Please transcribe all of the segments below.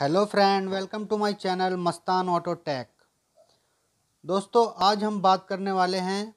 Hello friend, welcome to my channel Mastan auto tech. दोस्तों, आज हम बात करने वाले हैं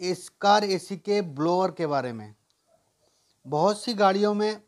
इस कार एसी के ब्लोअर के बारे में। बहुत सी गाड़ियों में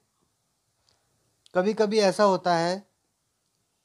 कभी कभी ऐसा होता है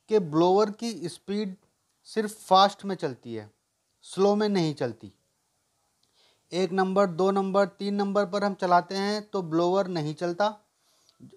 कि ब्लोअर की स्पीड सिर्फ़ फास्ट में चलती है, स्लो में नहीं चलती। एक नंबर, दो नंबर, तीन नंबर पर हम चलाते हैं तो ब्लोअर नहीं चलता,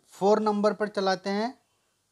फोर नंबर पर चलाते हैं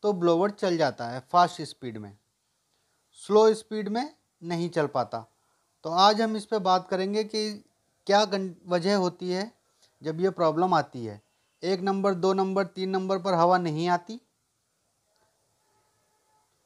तो ब्लोवर चल जाता है फास्ट स्पीड में। स्लो स्पीड में नहीं चल पाता। तो आज हम इस पर बात करेंगे कि क्या वजह होती है जब ये प्रॉब्लम आती है। एक नंबर दो नंबर तीन नंबर पर हवा नहीं आती।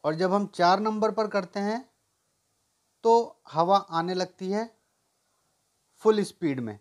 और जब हम चार नंबर पर करते हैं तो हवा आने लगती है फुल स्पीड में।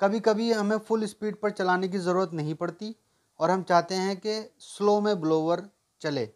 कभी कभी हमें फुल स्पीड पर चलाने की ज़रूरत नहीं पड़ती। और हम चाहते हैं कि स्लो में ब्लोवर चले,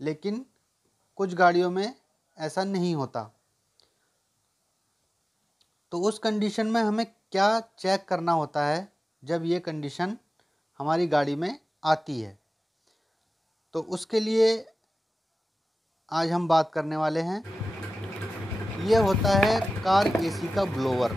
लेकिन कुछ गाड़ियों में ऐसा नहीं होता। तो उस कंडीशन में हमें क्या चेक करना होता है जब ये कंडीशन हमारी गाड़ी में आती है? तो उसके लिए आज हम बात करने वाले हैं। ये होता है कार एसी का ब्लोवर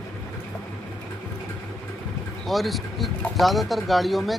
और इसकी ज़्यादातर गाड़ियों में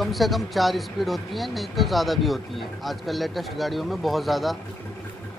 कम से कम चार स्पीड होती हैं, नहीं तो ज़्यादा भी होती हैं। आजकल लेटेस्ट गाड़ियों में बहुत ज़्यादा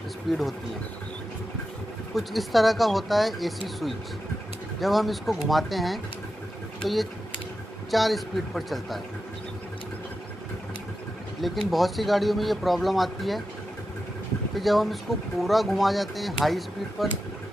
स्पीड होती है। कुछ इस तरह का होता है एसी स्विच। जब हम इसको घुमाते हैं तो ये चार स्पीड पर चलता है। लेकिन बहुत सी गाड़ियों में ये प्रॉब्लम आती है कि जब हम इसको पूरा घुमा जाते हैं हाई स्पीड पर,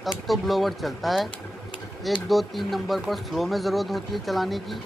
तब तो ब्लोवर चलता है। एक, दो, तीन नंबर पर स्लो में ज़रूरत होती है चलाने की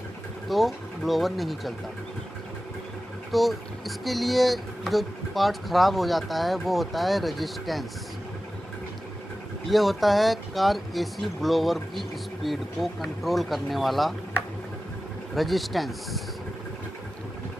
तो ब्लोवर नहीं चलता। तो इसके लिए जो पार्ट ख़राब हो जाता है, वो होता है रेजिस्टेंस ये होता है कार एसी ब्लोवर की स्पीड को कंट्रोल करने वाला रेजिस्टेंस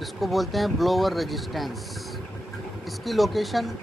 इसको बोलते हैं ब्लोवर रेजिस्टेंस इसकी लोकेशन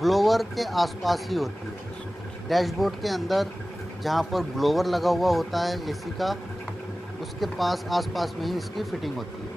ब्लोवर के आसपास ही होती है। डैशबोर्ड के अंदर जहाँ पर ब्लोवर लगा हुआ होता है एसी का, उसके पास, आसपास में ही इसकी फिटिंग होती है।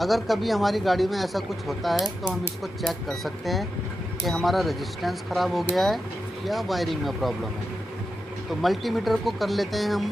अगर कभी हमारी गाड़ी में ऐसा कुछ होता है तो हम इसको चेक कर सकते हैं कि हमारा रजिस्टेंस ख़राब हो गया है या वायरिंग में प्रॉब्लम है। तो मल्टीमीटर को कर लेते हैं हम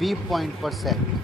बी पॉइंट पर सेट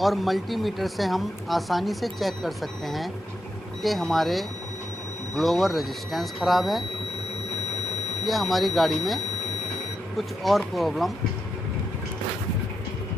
और मल्टीमीटर से हम आसानी से चेक कर सकते हैं कि हमारे ब्लोवर रजिस्टेंस ख़राब है या हमारी गाड़ी में कुछ और प्रॉब्लम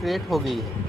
क्रिएट हो गई है।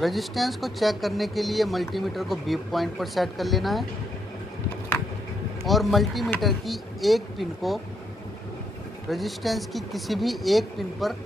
रेजिस्टेंस को चेक करने के लिए मल्टीमीटर को बी पॉइंट पर सेट कर लेना है। और मल्टीमीटर की एक पिन को रेजिस्टेंस की किसी भी एक पिन पर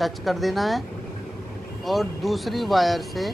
टच कर देना है। और दूसरी वायर से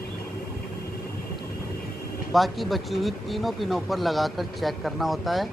बाकी बची हुई तीनों पिनों पर लगाकर चेक करना होता है।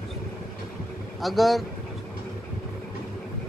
अगर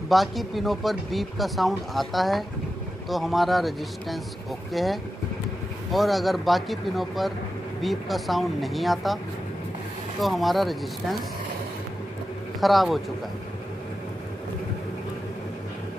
बाकी पिनों पर बीप का साउंड आता है तो हमारा रेजिस्टेंस ओके है। और अगर बाकी पिनों पर बीप का साउंड नहीं आता तो हमारा रेजिस्टेंस ख़राब हो चुका है।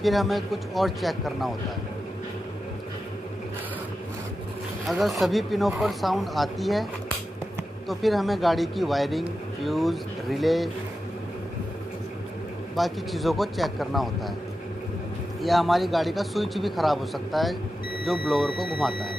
फिर हमें कुछ और चेक करना होता है। अगर सभी पिनों पर साउंड आती है तो फिर हमें गाड़ी की वायरिंग फ्यूज़ रिले बाकी चीज़ों को चेक करना होता है। या हमारी गाड़ी का स्विच भी ख़राब हो सकता है, जो ब्लोअर को घुमाता है।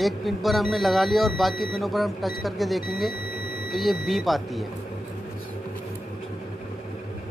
एक पिन पर हमने लगा लिया और बाकी पिनों पर हम टच करके देखेंगे तो ये बीप आती है।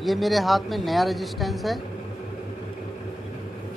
ये मेरे हाथ में नया रेजिस्टेंस है,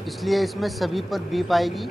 इसलिए इसमें सभी पर बीप आएगी।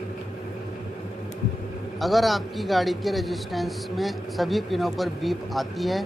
अगर आपकी गाड़ी के रेजिस्टेंस में सभी पिनों पर बीप आती है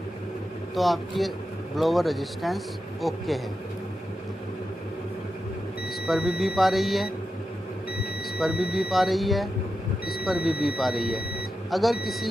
तो आपकी ब्लोवर रेजिस्टेंस ओके है। इस पर भी बीप आ रही है। इस पर भी बीप आ रही है। इस पर भी बीप आ रही है। अगर किसी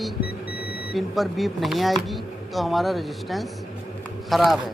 पिन पर बीप नहीं आएगी तो हमारा रेजिस्टेंस ख़राब है।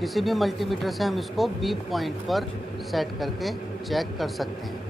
किसी भी मल्टीमीटर से हम इसको बीप पॉइंट पर सेट करके चेक कर सकते हैं।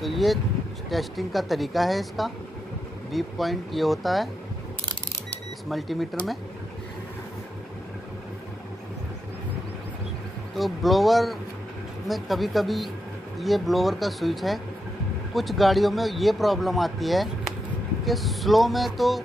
तो ये टेस्टिंग का तरीका है इसका। बीप पॉइंट ये होता है। इस मल्टीमीटर में। तो ब्लोवर में कभी कभी ये ब्लोवर का स्विच है। कुछ गाड़ियों में ये प्रॉब्लम आती है कि स्लो में तो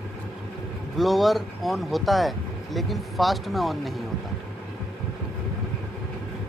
ब्लोवर ऑन होता है, लेकिन फास्ट में ऑन नहीं होता।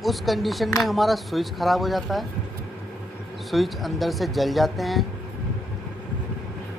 उस कंडीशन में हमारा स्विच ख़राब हो जाता है। स्विच अंदर से जल जाते हैं।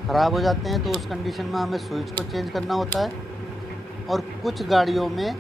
ख़राब हो जाते हैं तो उस कंडीशन में हमें स्विच को चेंज करना होता है। और कुछ गाड़ियों में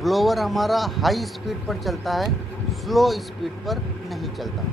ब्लोवर हमारा हाई स्पीड पर चलता है स्लो स्पीड पर नहीं चलता।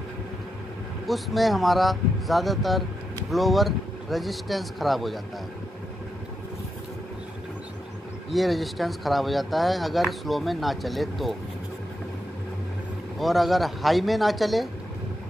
उसमें हमारा ज़्यादातर ब्लोवर रेजिस्टेंस ख़राब हो जाता है। ये रेजिस्टेंस ख़राब हो जाता है अगर स्लो में ना चले तो। और अगर हाई में ना चले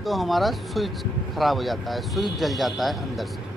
तो हमारा स्विच ख़राब हो जाता है स्विच जल जाता है अंदर से।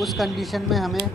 उस कंडीशन में हमें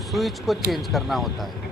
स्विच को चेंज करना होता है।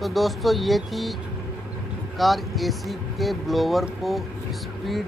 तो दोस्तों, ये थी कार एसी के ब्लोवर को स्पीड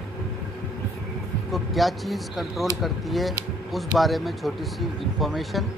को क्या चीज़ कंट्रोल करती है, उस बारे में छोटी सी इन्फॉर्मेशन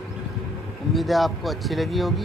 उम्मीद है आपको अच्छी लगी होगी।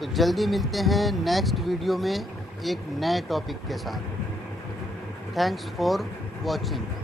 तो जल्दी मिलते हैं नेक्स्ट वीडियो में एक नए टॉपिक के साथ। Thanks for watching.